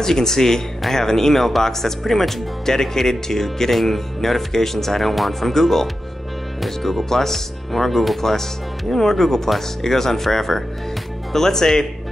as you can see, I have an email box that's pretty much dedicated to getting notifications I don't want from Google. There's Google Plus, more Google Plus, even more Google Plus. It goes on forever. But let's say,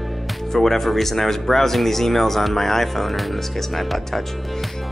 for whatever reason, I was browsing these emails on my iPhone, or in this case, an iPod Touch,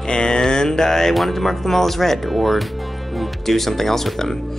and I wanted to mark them all as read or do something else with them.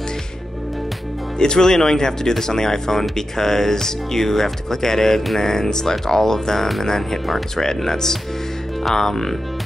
It's really annoying to have to do this on the iPhone because you have to click edit and then select all of them and then hit mark as read, and that's um,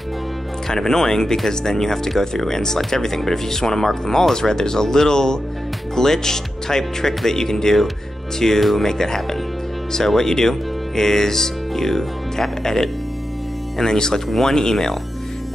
kind of annoying because then you have to go through and select everything. But if you just want to mark them all as read, there's a little glitch type trick that you can do to make that happen. So what you do is you tap edit and then you select one email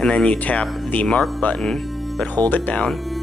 and then you tap the mark button but hold it down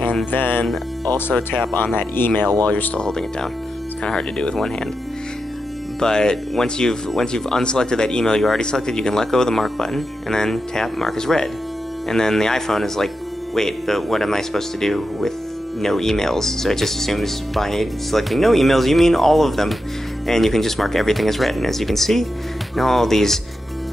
and then also tap on that email while you're still holding it down. It's kind of hard to do with one hand. But once you've once you've unselected that email you already selected, you can let go of the mark button and then tap mark as read. And then the iPhone is like, wait, but what am I supposed to do with no emails? So it just assumes by selecting no emails you mean all of them, and you can just mark everything as read. And as you can see, all these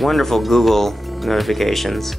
wonderful Google notifications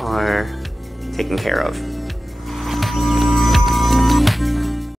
are taken care of.